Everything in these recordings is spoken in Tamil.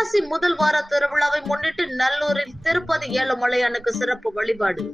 புரட்டாசி முதல் வார திருவிழாவை முன்னிட்டு நல்லூரில் திருப்பதி ஏழுமலையானுக்கு சிறப்பு வழிபாடு.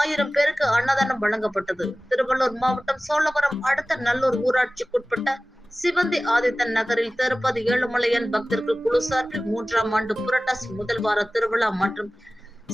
ஆயிரம் பேருக்கு அன்னதானம் வழங்கப்பட்டது. திருவள்ளூர் மாவட்டம் சோழவரம் அடுத்த நல்லூர் ஊராட்சிக்குட்பட்ட சிவந்தி ஆதித்தன் நகரில் திருப்பதி ஏழுமலையன் பக்தர்கள் குழு சார்பில் மூன்றாம் ஆண்டு புரட்டாசி முதல் வார திருவிழா மற்றும்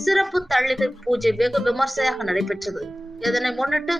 சிறப்பு தள்ளிகை பூஜை வெகு விமர்சையாக நடைபெற்றது. இதனை முன்னிட்டு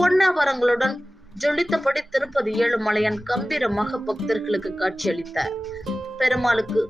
பொன்னாபரங்களுடன் ஜொலித்தபடி திருப்பதி ஏழுமலையன் கம்பீரமாக பக்தர்களுக்கு காட்சியளித்தார். பெருமாளுக்கு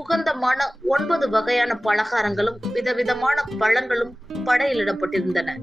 உகந்தமான ஒன்பது வகையான பலகாரங்களும் விதவிதமான பழங்களும் படையிலிடப்பட்டிருந்தன.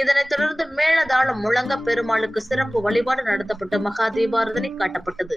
இதனைத் தொடர்ந்து மேளதாளம் முழங்க பெருமாளுக்கு சிறப்பு வழிபாடு நடத்தப்பட்டு மகா தீபாரதனை காட்டப்பட்டது.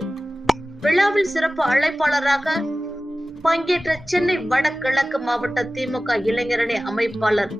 விழாவில் சிறப்பு அழைப்பாளராக பங்கேற்ற சென்னை வடகிழக்கு மாவட்ட திமுக இளைஞரணி அமைப்பாளர்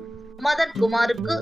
மதன் குமாருக்கு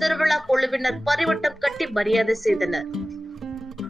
திருவிழா குழுவினர் பரிவட்டம் கட்டி மரியாதை செய்தனர்.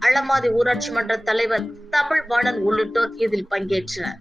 அளமாதி ஊராட்சி மன்ற தலைவர் தமிழ்வாணன் உள்ளிட்டோர் இதில் பங்கேற்றனர்.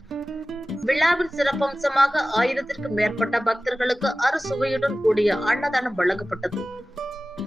விழாவின் சிறப்பம்சமாக ஆயிரத்திற்கும் மேற்பட்ட பக்தர்களுக்கு அறுசுவையுடன் கூடிய அன்னதானம் வழங்கப்பட்டது.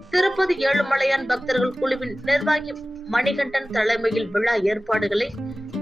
திருப்பதி ஏழுமலையான் பக்தர்கள் குழுவின் நிர்வாகி மணிகண்டன் தலைமையில் விழா ஏற்பாடுகளை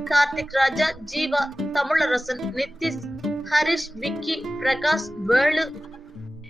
கார்த்திக் ராஜா ஜீவா தமிழரசன் நித்திஷ் ஹரிஷ் விக்கி பிரகாஷ் வேலு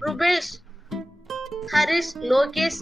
ருபேஷ் ஹரிஷ் லோகேஷ்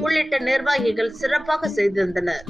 உள்ளிட்ட நிர்வாகிகள் சிறப்பாக செய்திருந்தனர்.